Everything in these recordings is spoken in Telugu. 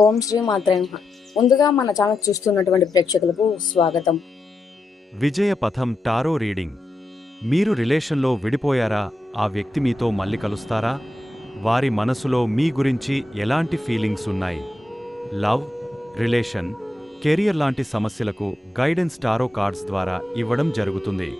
ఓం శ్రీ మాత్రే. ముందుగా మన ఛానల్ చూస్తున్నటువంటి ప్రేక్షకులకు స్వాగతం. విజయ పథం టారో రీడింగ్. మీరు రిలేషన్లో విడిపోయారా? ఆ వ్యక్తి మీతో మళ్ళీ కలుస్తారా? వారి మనసులో మీ గురించి ఎలాంటి ఫీలింగ్స్ ఉన్నాయి? లవ్ రిలేషన్ కెరియర్ లాంటి సమస్యలకు గైడెన్స్ టారో కార్డ్స్ ద్వారా ఇవ్వడం జరుగుతుంది.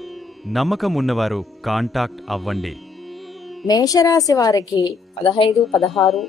నమ్మకం ఉన్నవారు కాంటాక్ట్ అవ్వండి. మేషరాశి వారికి పదహైదు పదహారు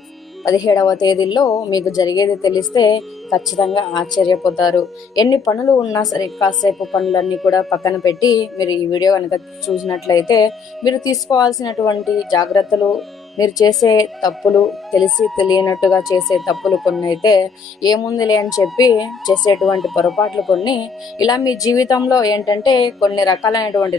పదిహేడవ తేదీల్లో మీకు జరిగేది తెలిస్తే ఖచ్చితంగా ఆశ్చర్యపోతారు. ఎన్ని పనులు ఉన్నా సరే కాసేపు పనులన్నీ కూడా పక్కన పెట్టి మీరు ఈ వీడియో కనుక చూసినట్లయితే మీరు తీసుకోవాల్సినటువంటి జాగ్రత్తలు మీరు చేసే తప్పులు తెలిసి తెలియనట్టుగా చేసే తప్పులు కొన్ని అయితే ఏముందిలే అని చెప్పి చేసేటువంటి పొరపాట్లు కొన్ని. ఇలా మీ జీవితంలో ఏంటంటే కొన్ని రకాలైనటువంటి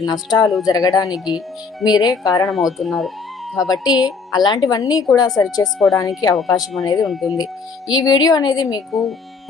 నష్టాలు జరగడానికి మీరే కారణమవుతున్నారు. కాబట్టి అలాంటివన్నీ కూడా సరిచేసుకోవడానికి అవకాశం అనేది ఉంటుంది. ఈ వీడియో అనేది మీకు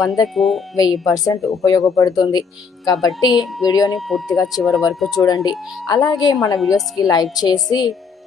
వందకు వెయ్యి పర్సెంట్ ఉపయోగపడుతుంది. కాబట్టి వీడియోని పూర్తిగా చివరి వరకు చూడండి. అలాగే మన వీడియోస్కి లైక్ చేసి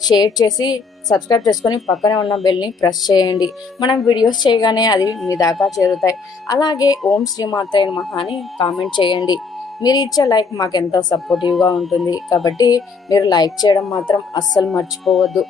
షేర్ చేసి సబ్స్క్రైబ్ చేసుకొని పక్కనే ఉన్న బెల్ని ప్రెస్ చేయండి. మనం వీడియోస్ చేయగానే అది మీ దాకా చేరుతాయి. అలాగే ఓం శ్రీమాత్రే మహా అని కామెంట్ చేయండి. మీరు ఇచ్చే లైక్ మాకు ఎంతో సపోర్టివ్గా ఉంటుంది. కాబట్టి మీరు లైక్ చేయడం మాత్రం అస్సలు మర్చిపోవద్దు.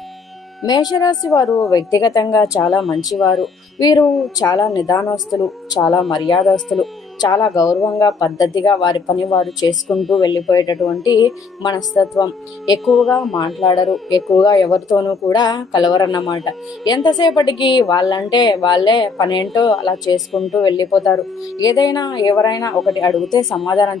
మేషరాశి వారు వ్యక్తిగతంగా చాలా మంచివారు. వీరు చాలా నిదానస్తులు చాలా మర్యాదస్తులు చాలా గౌరవంగా పద్ధతిగా వారి పని వారు చేసుకుంటూ వెళ్ళిపోయేటటువంటి మనస్తత్వం. ఎక్కువగా మాట్లాడరు ఎక్కువగా ఎవరితోనూ కూడా కలవరన్నమాట. ఎంతసేపటికి వాళ్ళంటే వాళ్ళే పనేంటో అలా చేసుకుంటూ వెళ్ళిపోతారు. ఏదైనా ఎవరైనా ఒకటి అడిగితే సమాధానం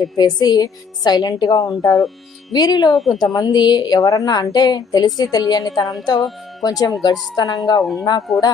చెప్పేసి సైలెంట్గా ఉంటారు. వీరిలో కొంతమంది ఎవరన్నా అంటే తెలిసి తెలియని తనంతో కొంచెం గడుస్తనంగా ఉన్నా కూడా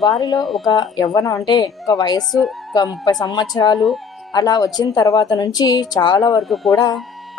వారిలో ఒక యవ్వనం అంటే ఒక వయస్సు ఒక ముప్పై సంవత్సరాలు అలా వచ్చిన తర్వాత నుంచి చాలా వరకు కూడా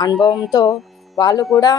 అనుభవంతో వాళ్ళు కూడా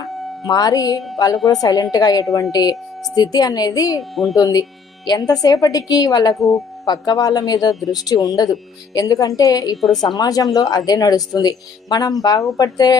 మారి వాళ్ళు కూడా సైలెంట్గా అయ్యేటువంటి స్థితి అనేది ఉంటుంది. ఎంతసేపటికి వాళ్ళకు పక్క వాళ్ళ మీద దృష్టి ఉండదు. ఎందుకంటే ఇప్పుడు సమాజంలో అదే నడుస్తుంది. మనం బాగుపడితే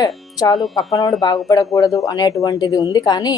చాలు పక్కనోడు బాగుపడకూడదు అనేటువంటిది ఉంది. కానీ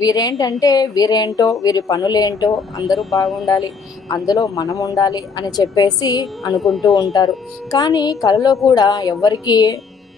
వీరేంటంటే వీరేంటో వీరి పనులేంటో అందరూ బాగుండాలి అందులో మనం ఉండాలి అని చెప్పేసి అనుకుంటూ ఉంటారు. కానీ కళలో కూడా ఎవరికి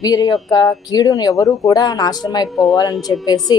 వీరి యొక్క కీడును ఎవరు కూడా నాశనం అయిపోవాలని చెప్పేసి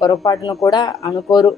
పొరపాటును కూడా అనుకోరు.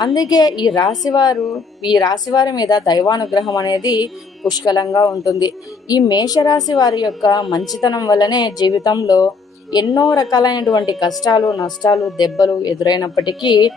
అందుకే ఈ రాశివారు ఈ రాశివారి మీద దైవానుగ్రహం అనేది పుష్కలంగా ఉంటుంది. ఈ మేషరాశి వారి యొక్క మంచితనం వల్లనే జీవితంలో ఎన్నో రకాలైనటువంటి కష్టాలు నష్టాలు దెబ్బలు ఎదురైనప్పటికీ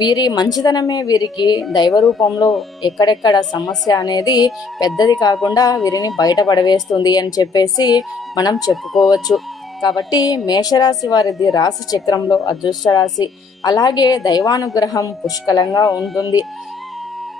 వీరి మంచితనమే వీరికి దైవ రూపంలో ఎక్కడెక్కడ సమస్య అనేది పెద్దది కాకుండా వీరిని బయటపడవేస్తుంది అని చెప్పేసి మనం చెప్పుకోవచ్చు. కాబట్టి మేషరాశి వారిది రాశి చక్రంలో అదృష్ట రాశి. అలాగే దైవానుగ్రహం పుష్కలంగా ఉంటుంది.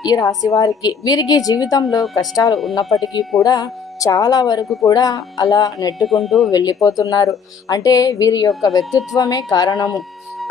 ఈ రాశి వారికి వీరికి జీవితంలో కష్టాలు ఉన్నప్పటికీ కూడా చాలా వరకు కూడా అలా నెట్టుకుంటూ వెళ్ళిపోతున్నారు. అంటే వీరి యొక్క వ్యక్తిత్వమే కారణము.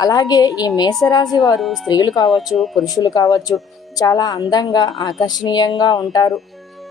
అలాగే ఈ మేషరాశి వారు స్త్రీలు కావచ్చు పురుషులు కావచ్చు చాలా అందంగా ఆకర్షణీయంగా ఉంటారు.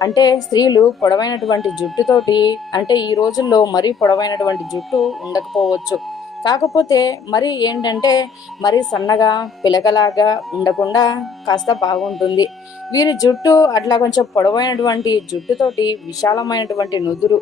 అంటే స్త్రీలు పొడవైనటువంటి జుట్టుతోటి అంటే ఈ రోజుల్లో మరీ పొడవైనటువంటి జుట్టు ఉండకపోవచ్చు. కాకపోతే మరి ఏంటంటే మరి సన్నగా పిలకలాగా ఉండకుండా కాస్త బాగుంటుంది. వీరి జుట్టు అట్లా కొంచెం పొడవైనటువంటి జుట్టుతోటి విశాలమైనటువంటి నుదురు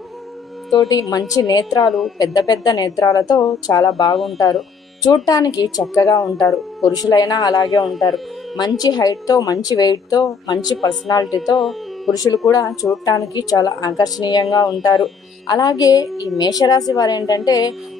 తోటి మంచి నేత్రాలు పెద్ద పెద్ద నేత్రాలతో చాలా బాగుంటారు. చూడటానికి చక్కగా ఉంటారు. పురుషులైనా అలాగే ఉంటారు. మంచి హైట్తో మంచి వెయిట్తో మంచి పర్సనాలిటీతో పురుషులు కూడా చూడటానికి చాలా ఆకర్షణీయంగా ఉంటారు. అలాగే ఈ మేషరాశి వారు ఏంటంటే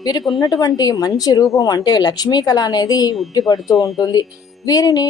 వీరికి ఉన్నటువంటి మంచి రూపం అంటే లక్ష్మీ కళ అనేది ఉట్టిపడుతూ ఉంటుంది. వీరిని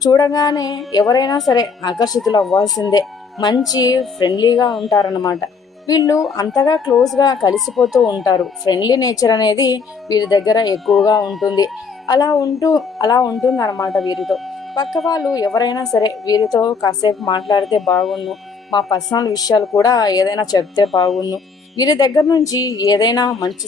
చూడగానే ఎవరైనా సరే ఆకర్షితులు అవ్వాల్సిందే. మంచి ఫ్రెండ్లీగా ఉంటారనమాట వీళ్ళు అంతగా క్లోజ్గా కలిసిపోతూ ఉంటారు. ఫ్రెండ్లీ నేచర్ అనేది వీరి దగ్గర ఎక్కువగా ఉంటుంది. అలా ఉంటూ అలా ఉంటుంది అనమాట వీరితో. పక్క వాళ్ళు ఎవరైనా సరే వీరితో కాసేపు మాట్లాడితే బాగుండు మా పర్సనల్ విషయాలు కూడా ఏదైనా చెప్తే బాగుండు వీరి దగ్గర నుంచి ఏదైనా మంచి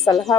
సలహా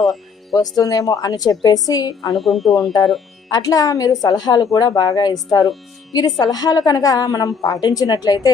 వస్తుందేమో అని చెప్పేసి అనుకుంటూ ఉంటారు. అట్లా మీరు సలహాలు కూడా బాగా ఇస్తారు. వీరి సలహాలు కనుక మనం పాటించినట్లయితే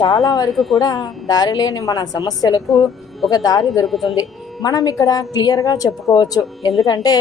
చాలా వరకు కూడా దారి లేని మన సమస్యలకు ఒక దారి దొరుకుతుంది. మనం ఇక్కడ క్లియర్గా చెప్పుకోవచ్చు. ఎందుకంటే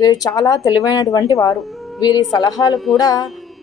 వీరు చాలా తెలివైనటువంటి వారు. వీరి సలహాలు కూడా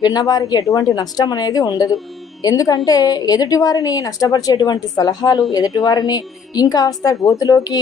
విన్నవారికి ఎటువంటి నష్టం అనేది ఉండదు. ఎందుకంటే ఎదుటివారిని నష్టపరిచేటువంటి సలహాలు ఎదుటివారిని ఇంకాస్త గోతులోకి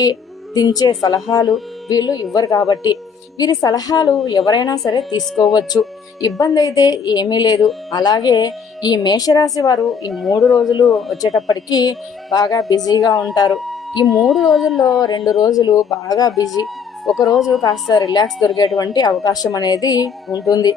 దించే సలహాలు వీళ్ళు ఇవ్వరు కాబట్టి. వీరి సలహాలు ఎవరైనా సరే తీసుకోవచ్చు. ఇబ్బంది అయితే ఏమీ లేదు. అలాగే ఈ మేషరాశి వారు ఈ మూడు రోజులు వచ్చేటప్పటికి బాగా బిజీగా ఉంటారు. ఈ మూడు రోజుల్లో రెండు రోజులు బాగా బిజీ. ఒకరోజు కాస్త రిలాక్స్ దొరికేటువంటి అవకాశం అనేది ఉంటుంది.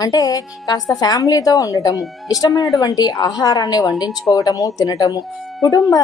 అంటే కాస్త ఫ్యామిలీతో ఉండటము ఇష్టమైనటువంటి ఆహారాన్ని వండించుకోవటము తినటము కుటుంబ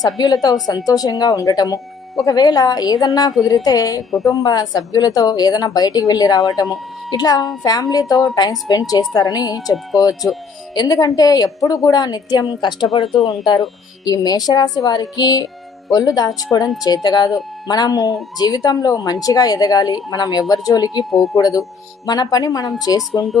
సభ్యులతో సంతోషంగా ఉండటము. ఒకవేళ ఏదన్నా కుదిరితే కుటుంబ సభ్యులతో ఏదైనా బయటికి వెళ్ళి రావటము. ఇట్లా ఫ్యామిలీతో టైం స్పెండ్ చేస్తారని చెప్పుకోవచ్చు. ఎందుకంటే ఎప్పుడు కూడా నిత్యం కష్టపడుతూ ఉంటారు. ఈ మేషరాశి వారికి ఒళ్ళు దాచుకోవడం చేతగాదు మనము జీవితంలో మంచిగా ఎదగాలి. మనం ఎవరి జోలికి పోకూడదు. మన పని మనం చేసుకుంటూ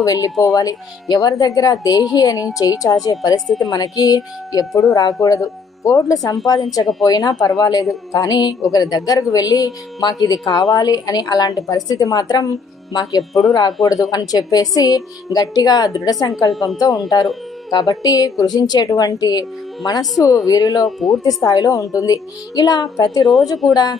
వెళ్ళిపోవాలి. ఎవరి దగ్గర దేహి అని చేయి చాచే పరిస్థితి మనకి ఎప్పుడూ రాకూడదు. కోట్లు సంపాదించకపోయినా పర్వాలేదు. కానీ ఒకరి దగ్గరకు వెళ్ళి మాకు ఇది కావాలి అని అలాంటి పరిస్థితి మాత్రం మాకెప్పుడూ రాకూడదు అని చెప్పేసి గట్టిగా దృఢ సంకల్పంతో ఉంటారు. కాబట్టి కృషించేటువంటి మనస్సు వీరిలో పూర్తి స్థాయిలో ఉంటుంది. ఇలా ప్రతిరోజు కూడా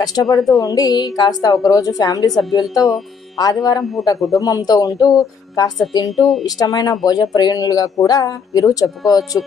కష్టపడుతూ ఉండి కాస్త ఒకరోజు ఫ్యామిలీ సభ్యులతో ఆదివారం పూట కుటుంబంతో ఉంటూ కాస్త తింటూ ఇష్టమైన భోజ ప్రియునులుగా కూడా వీరు చెప్పుకోవచ్చు.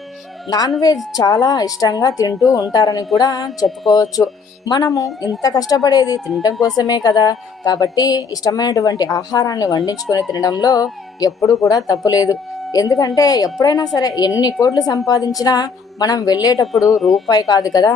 నాన్ వెజ్ చాలా ఇష్టంగా తింటూ ఉంటారని కూడా చెప్పుకోవచ్చు. మనము ఇంత కష్టపడేది తినడం కోసమే కదా. కాబట్టి ఇష్టమైనటువంటి ఆహారాన్ని వండించుకొని తినడంలో ఎప్పుడూ కూడా తప్పులేదు ఎందుకంటే ఎప్పుడైనా సరే ఎన్ని కోట్లు సంపాదించినా మనం వెళ్ళేటప్పుడు రూపాయి కాదు కదా.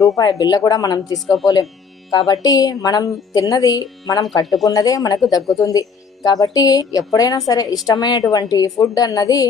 రూపాయి బిల్ల కూడా మనం తీసుకోపోలేం. కాబట్టి మనం తిన్నది మనం కట్టుకున్నదే మనకు దక్కుతుంది. కాబట్టి ఎప్పుడైనా సరే ఇష్టమైనటువంటి ఫుడ్ అన్నది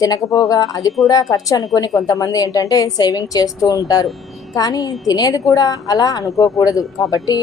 తినకపోగా అది కూడా ఖర్చు అనుకుని కొంతమంది ఏంటంటే సేవింగ్ చేస్తూ ఉంటారు. కానీ తినేది కూడా అలా అనుకోకూడదు. కాబట్టి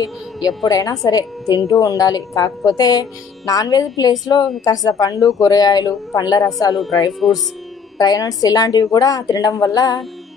ఎప్పుడైనా సరే తింటూ ఉండాలి. కాకపోతే నాన్ వెజ్ ప్లేస్లో కాస్త పండ్లు కూరగాయలు పండ్ల రసాలు డ్రై ఫ్రూట్స్ డ్రై నట్స్ ఇలాంటివి కూడా తినడం వల్ల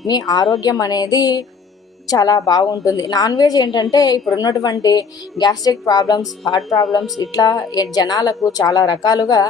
మీ ఆరోగ్యం అనేది చాలా బాగుంటుంది. నాన్ వెజ్ ఏంటంటే ఇప్పుడు ఉన్నటువంటి గ్యాస్ట్రిక్ ప్రాబ్లమ్స్ హార్ట్ ప్రాబ్లమ్స్ ఇట్లా జనాలకు చాలా రకాలుగా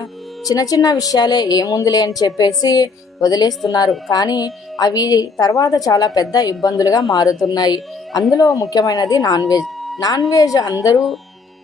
చిన్న చిన్న విషయాలే ఏముందిలే అని చెప్పేసి వదిలేస్తున్నారు. కానీ అవి తర్వాత చాలా పెద్ద ఇబ్బందులుగా మారుతున్నాయి. అందులో ముఖ్యమైనది నాన్ వెజ్. నాన్ వెజ్ అందరూ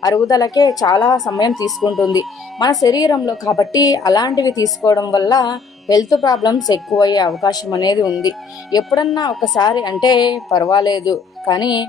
అరుగుదలకే చాలా సమయం తీసుకుంటుంది. మన శరీరంలో కాబట్టి అలాంటివి తీసుకోవడం వల్ల హెల్త్ ప్రాబ్లమ్స్ ఎక్కువయ్యే అవకాశం అనేది ఉంది. ఎప్పుడన్నా ఒకసారి అంటే పర్వాలేదు. కానీ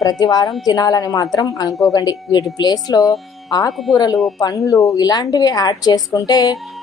ప్రతి వారం తినాలని మాత్రం అనుకోకండి. వీటి ప్లేస్లో ఆకుకూరలు పండ్లు ఇలాంటివి యాడ్ చేసుకుంటే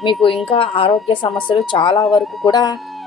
మీకు ఇంకా ఆరోగ్య సమస్యలు చాలా వరకు కూడా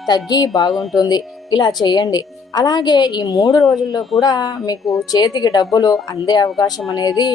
తగ్గి బాగుంటుంది. ఇలా చేయండి. అలాగే ఈ మూడు రోజుల్లో కూడా మీకు చేతికి డబ్బులు అందే అవకాశం అనేది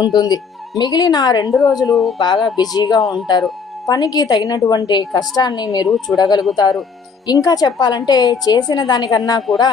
ఉంటుంది. మిగిలిన రెండు రోజులు బాగా బిజీగా ఉంటారు. పనికి తగినటువంటి కష్టాన్ని మీరు చూడగలుగుతారు. ఇంకా చెప్పాలంటే చేసిన దానికన్నా కూడా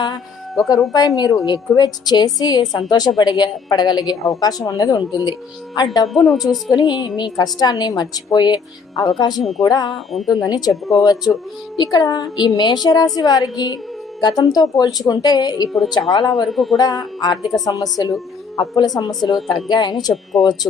ఒక రూపాయి మీరు ఎక్కువే చేసి సంతోషపడగే పడగలిగే అవకాశం అనేది ఉంటుంది. ఆ డబ్బును చూసుకుని మీ కష్టాన్ని మర్చిపోయే అవకాశం కూడా ఉంటుందని చెప్పుకోవచ్చు. ఇక్కడ ఈ మేషరాశి వారికి గతంతో పోల్చుకుంటే ఇప్పుడు చాలా వరకు కూడా ఆర్థిక సమస్యలు అప్పుల సమస్యలు తగ్గాయని చెప్పుకోవచ్చు.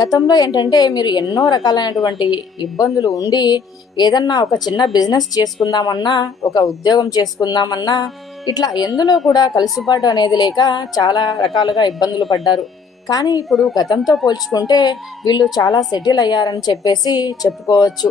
గతంలో ఏంటంటే మీరు ఎన్నో రకాలైనటువంటి ఇబ్బందులు ఉండి ఏదన్నా ఒక చిన్న బిజినెస్ చేసుకుందామన్నా ఒక ఉద్యోగం చేసుకుందామన్నా ఇట్లా ఎందులో కూడా కలుసుబాటు అనేది లేక చాలా రకాలుగా ఇబ్బందులు పడ్డారు. కానీ ఇప్పుడు గతంతో పోల్చుకుంటే వీళ్ళు చాలా సెటిల్ అయ్యారని చెప్పేసి చెప్పుకోవచ్చు.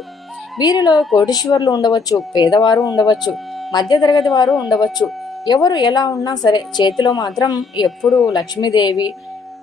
వీరిలో కోటీశ్వర్లు ఉండవచ్చు పేదవారు ఉండవచ్చు మధ్యతరగతి వారు ఉండవచ్చు. ఎవరు ఎలా ఉన్నా సరే చేతిలో మాత్రం ఎప్పుడూ లక్ష్మీదేవి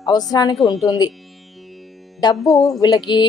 అవసరానికి ఉంటుంది. డబ్బు వీళ్ళకి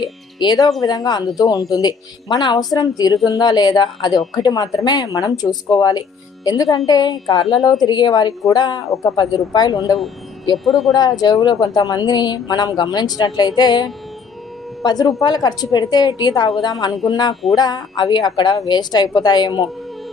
ఏదో ఒక విధంగా అందుతూ ఉంటుంది. మన అవసరం తీరుతుందా లేదా అది ఒక్కటి మాత్రమే మనం చూసుకోవాలి. ఎందుకంటే కార్లలో తిరిగే వారికి కూడా ఒక పది రూపాయలు ఉండవు. ఎప్పుడు కూడా జేబులో కొంతమందిని మనం గమనించినట్లయితే పది రూపాయలు ఖర్చు పెడితే టీ తాగుదాం అనుకున్నా కూడా అవి అక్కడ వేస్ట్ అయిపోతాయేమో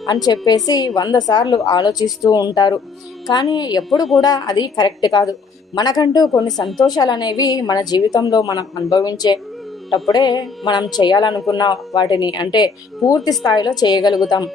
అని చెప్పేసి వంద సార్లు ఆలోచిస్తూ ఉంటారు. కానీ ఎప్పుడు కూడా అది కరెక్ట్ కాదు. మనకంటూ కొన్ని సంతోషాలు అనేవి మన జీవితంలో మనం అనుభవించేటప్పుడే మనం చేయాలనుకున్న వాటిని అంటే పూర్తి స్థాయిలో చేయగలుగుతాం.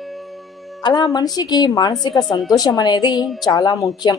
అలా మనిషికి మానసిక సంతోషం అనేది చాలా ముఖ్యం.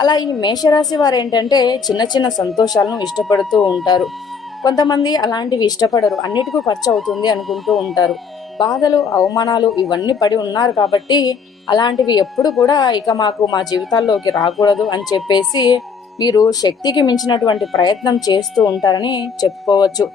అలా ఈ మేషరాశి వారు ఏంటంటే చిన్న చిన్న సంతోషాలను ఇష్టపడుతూ ఉంటారు. కొంతమంది అలాంటివి ఇష్టపడరు. అన్నిటికీ ఖర్చు అవుతుంది అనుకుంటూ ఉంటారు. బాధలు అవమానాలు ఇవన్నీ పడి ఉన్నారు కాబట్టి అలాంటివి ఎప్పుడు కూడా ఇక మాకు మా జీవితాల్లోకి రాకూడదు అని చెప్పేసి మీరు శక్తికి మించినటువంటి ప్రయత్నం చేస్తూ ఉంటారని చెప్పుకోవచ్చు.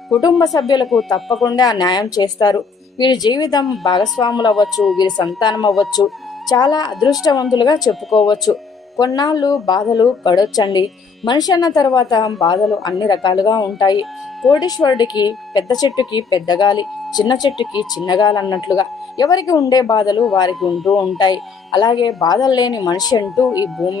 కుటుంబ సభ్యులకు తప్పకుండా న్యాయం చేస్తారు. వీరి జీవితం భాగస్వాములు అవ్వచ్చు వీరి సంతానం అవ్వచ్చు చాలా అదృష్టవంతులుగా చెప్పుకోవచ్చు. కొన్నాళ్ళు బాధలు పడొచ్చండి. మనిషి అన్న తర్వాత బాధలు అన్ని రకాలుగా ఉంటాయి. కోటీశ్వరుడికి పెద్ద చెట్టుకి పెద్ద గాలి చిన్న చెట్టుకి చిన్నగాలి అన్నట్లుగా ఎవరికి ఉండే బాధలు వారికి ఉంటూ ఉంటాయి. అలాగే బాధలు లేని మనిషి అంటూ ఈ భూమి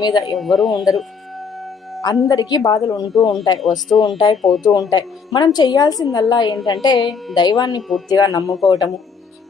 మీద ఎవ్వరూ ఉండరు. అందరికీ బాధలు ఉంటూ ఉంటాయి వస్తూ ఉంటాయి పోతూ ఉంటాయి. మనం చెయ్యాల్సిందల్లా ఏంటంటే దైవాన్ని పూర్తిగా నమ్ముకోవటము.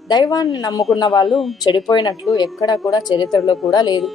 దైవాన్ని నమ్ముకున్న వాళ్ళు చెడిపోయినట్లు ఎక్కడా కూడా చరిత్రలో కూడా లేదు.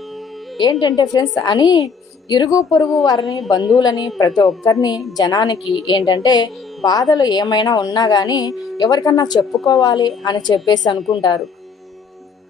ఏంటంటే ఫ్రెండ్స్ అని ఇరుగు పొరుగు వారిని బంధువులని ప్రతి ఒక్కరిని జనానికి ఏంటంటే బాధలు ఏమైనా ఉన్నా కానీ ఎవరికన్నా చెప్పుకోవాలి అని చెప్పేసి అనుకుంటారు.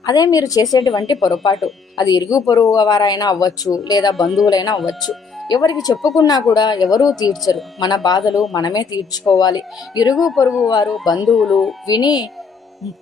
అదే మీరు చేసేటువంటి పొరపాటు. అది ఇరుగు పొరుగు వారైనా అవ్వచ్చు లేదా బంధువులైనా అవ్వచ్చు. ఎవరికి చెప్పుకున్నా కూడా ఎవరూ తీర్చరు. మన బాధలు మనమే తీర్చుకోవాలి. ఇరుగు పొరుగు వారు బంధువులు విని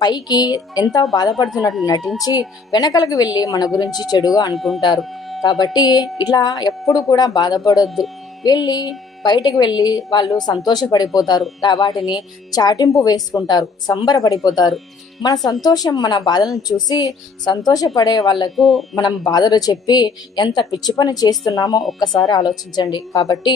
పైకి ఎంతో బాధపడుతున్నట్లు నటించి వెనకలకు వెళ్ళి మన గురించి చెడుగా అనుకుంటారు. కాబట్టి ఇట్లా ఎప్పుడు కూడా బాధపడొద్దు. వెళ్ళి బయటకు వెళ్ళి వాళ్ళు సంతోషపడిపోతారు. వాటిని చాటింపు వేసుకుంటారు. సంబరపడిపోతారు. మన సంతోషం మన బాధలను చూసి సంతోషపడే వాళ్ళకు మనం బాధలు చెప్పి ఎంత పిచ్చి పని చేస్తున్నామో ఒక్కసారి ఆలోచించండి. కాబట్టి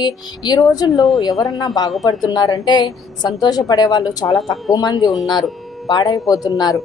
ఈ రోజుల్లో ఎవరన్నా బాగుపడుతున్నారంటే సంతోషపడే వాళ్ళు చాలా తక్కువ మంది ఉన్నారు పాడైపోతున్నారు.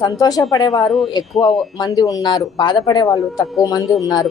సంతోషపడేవారు ఎక్కువ మంది ఉన్నారు బాధపడే వాళ్ళు తక్కువ మంది ఉన్నారు.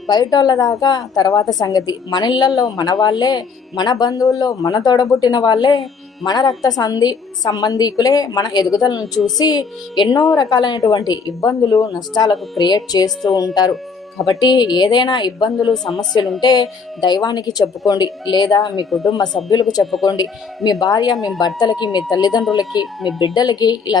బయటోళ్ళ దాకా తర్వాత సంగతి. మన ఇళ్ళలో మన వాళ్ళే మన బంధువుల్లో మన తోడబుట్టిన వాళ్ళే మన రక్త సంధి సంబంధీకులే మన ఎదుగుదలను చూసి ఎన్నో రకాలైనటువంటి ఇబ్బందులు నష్టాలకు క్రియేట్ చేస్తూ ఉంటారు. కాబట్టి ఏదైనా ఇబ్బందులు సమస్యలు ఉంటే దైవానికి చెప్పుకోండి లేదా మీ కుటుంబ సభ్యులకు చెప్పుకోండి. మీ భార్య మీ భర్తలకి మీ తల్లిదండ్రులకి మీ బిడ్డలకి ఇలా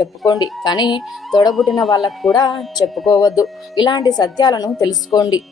చెప్పుకోండి. కానీ తొడబుట్టిన వాళ్ళకు కూడా చెప్పుకోవద్దు. ఇలాంటి సత్యాలను తెలుసుకోండి.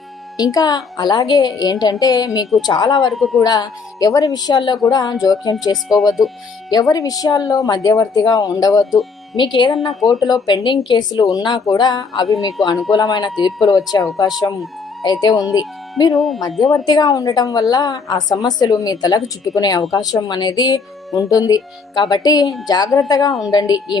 ఇంకా అలాగే ఏంటంటే మీకు చాలా వరకు కూడా ఎవరి విషయాల్లో కూడా జోక్యం చేసుకోవద్దు. ఎవరి విషయాల్లో మధ్యవర్తిగా ఉండవద్దు. మీకు ఏదన్నా కోర్టులో పెండింగ్ కేసులు ఉన్నా కూడా అవి మీకు అనుకూలమైన తీర్పులు వచ్చే అవకాశం అయితే ఉంది. మీరు మధ్యవర్తిగా ఉండటం వల్ల ఆ సమస్యలు మీ తలకు చుట్టుకునే అవకాశం అనేది ఉంటుంది. కాబట్టి జాగ్రత్తగా ఉండండి. ఈ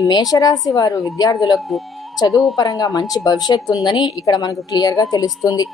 మేషరాశి వారు విద్యార్థులకు చదువు పరంగా మంచి భవిష్యత్తు ఉందని ఇక్కడ మనకు క్లియర్గా తెలుస్తుంది.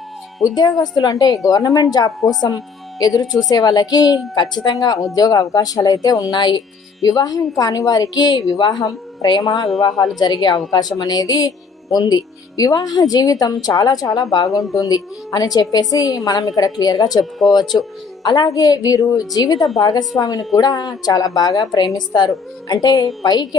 ఉద్యోగస్తులు అంటే గవర్నమెంట్ జాబ్ కోసం ఎదురు చూసే వాళ్ళకి ఖచ్చితంగా ఉద్యోగ అవకాశాలు అయితే ఉన్నాయి. వివాహం కాని వారికి వివాహం ప్రేమ వివాహాలు జరిగే అవకాశం అనేది ఉంది. వివాహ జీవితం చాలా చాలా బాగుంటుంది అని చెప్పేసి మనం ఇక్కడ క్లియర్గా చెప్పుకోవచ్చు. అలాగే వీరు జీవిత భాగస్వామిని కూడా చాలా బాగా ప్రేమిస్తారు. అంటే పైకి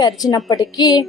అరిచినప్పటికీ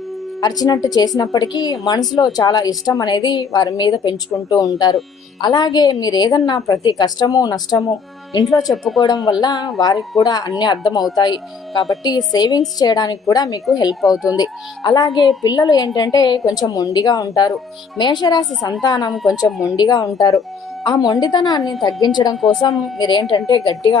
అరిచినట్టు చేసినప్పటికీ మనసులో చాలా ఇష్టం అనేది వారి మీద పెంచుకుంటూ ఉంటారు. అలాగే మీరు ఏదన్నా ప్రతి కష్టము నష్టము ఇంట్లో చెప్పుకోవడం వల్ల వారికి కూడా అన్ని అర్థమవుతాయి. కాబట్టి సేవింగ్స్ చేయడానికి కూడా మీకు హెల్ప్ అవుతుంది. అలాగే పిల్లలు ఏంటంటే కొంచెం మొండిగా ఉంటారు. మేషరాశి సంతానం కొంచెం మొండిగా ఉంటారు. ఆ మొండితనాన్ని తగ్గించడం కోసం మీరేంటంటే గట్టిగా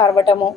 అరవటము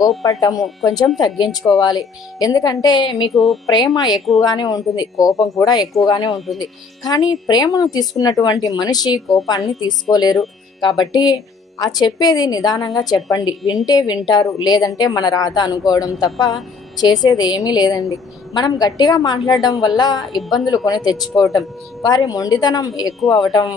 కోప్పటము కొంచెం తగ్గించుకోవాలి. ఎందుకంటే మీకు ప్రేమ ఎక్కువగానే ఉంటుంది కోపం కూడా ఎక్కువగానే ఉంటుంది. కానీ ప్రేమను తీసుకున్నటువంటి మనిషి కోపాన్ని తీసుకోలేరు. కాబట్టి ఆ చెప్పేది నిదానంగా చెప్పండి. వింటే వింటారు లేదంటే మన రాత అనుకోవడం తప్ప చేసేది ఏమీ లేదండి. మనం గట్టిగా మాట్లాడడం వల్ల ఇబ్బందులు కొని తెచ్చుకోవటం వారి మొండితనం ఎక్కువ అవటం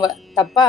వ- తప్ప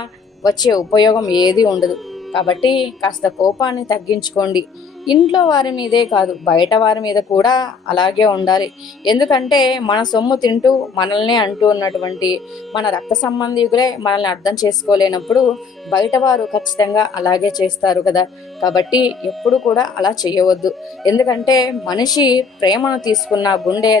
వచ్చే ఉపయోగం ఏది ఉండదు. కాబట్టి కాస్త కోపాన్ని తగ్గించుకోండి. ఇంట్లో వారి మీదే కాదు బయట వారి మీద కూడా అలాగే ఉండాలి. ఎందుకంటే మన సొమ్ము తింటూ మనల్ని అంటూ ఉన్నటువంటి మన రక్త సంబంధికులే మనల్ని అర్థం చేసుకోలేనప్పుడు బయట వారు ఖచ్చితంగా అలాగే చేస్తారు కదా. కాబట్టి ఎప్పుడు కూడా అలా చేయవద్దు. ఎందుకంటే మనిషి ప్రేమను తీసుకున్న గుండె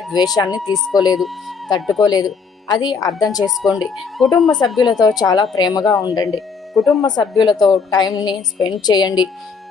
ద్వేషాన్ని తీసుకోలేదు తట్టుకోలేదు. అది అర్థం చేసుకోండి. కుటుంబ సభ్యులతో చాలా ప్రేమగా ఉండండి. కుటుంబ సభ్యులతో టైంని స్పెండ్ చేయండి.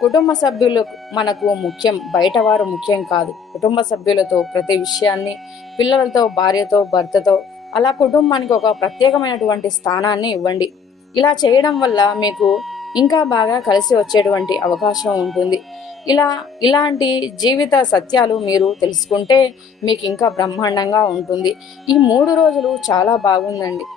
కుటుంబ సభ్యులు మనకు ముఖ్యం బయట వారు ముఖ్యం కాదు. కుటుంబ సభ్యులతో ప్రతి విషయాన్ని పిల్లలతో భార్యతో భర్తతో అలా కుటుంబానికి ఒక ప్రత్యేకమైనటువంటి స్థానాన్ని ఇవ్వండి. ఇలా చేయడం వల్ల మీకు ఇంకా బాగా కలిసి వచ్చేటువంటి అవకాశం ఉంటుంది. ఇలా ఇలాంటి జీవిత సత్యాలు మీరు తెలుసుకుంటే మీకు ఇంకా బ్రహ్మాండంగా ఉంటుంది. ఈ మూడు రోజులు చాలా బాగుందండి.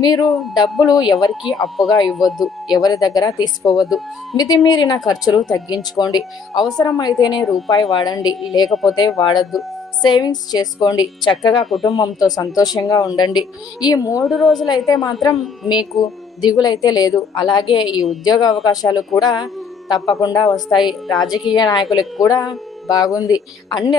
మీరు డబ్బులు ఎవరికి అప్పుగా ఇవ్వద్దు ఎవరి దగ్గర తీసుకోవద్దు. మితిమీరిన ఖర్చులు తగ్గించుకోండి. అవసరమైతేనే రూపాయి వాడండి లేకపోతే వాడద్దు. సేవింగ్స్ చేసుకోండి చక్కగా కుటుంబంతో సంతోషంగా ఉండండి. ఈ మూడు రోజులైతే మాత్రం మీకు దిగులైతే లేదు. అలాగే ఈ ఉద్యోగ అవకాశాలు కూడా తప్పకుండా వస్తాయి. రాజకీయ నాయకులకు కూడా బాగుంది. అన్ని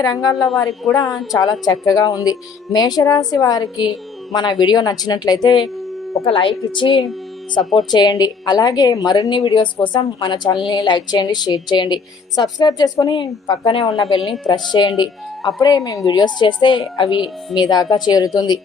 రంగాల్లో వారికి కూడా చాలా చక్కగా ఉంది. మేషరాశి వారికి మన వీడియో నచ్చినట్లయితే ఒక లైక్ ఇచ్చి సపోర్ట్ చేయండి. అలాగే మరిన్ని వీడియోస్ కోసం మన ఛానల్ని లైక్ చేయండి షేర్ చేయండి. సబ్స్క్రైబ్ చేసుకొని పక్కనే ఉన్న బెల్ని ప్రెస్ చేయండి. అప్పుడే మేము వీడియోస్ చేస్తే అవి మీ దాకా చేరుతుంది.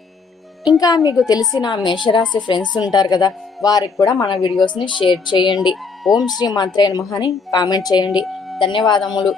ఇంకా మీకు తెలిసిన మేషరాశి ఫ్రెండ్స్ ఉంటారు కదా వారికి కూడా మన వీడియోస్ని షేర్ చేయండి. ఓం శ్రీ మాత్రే మహాని కామెంట్ చేయండి. ధన్యవాదములు.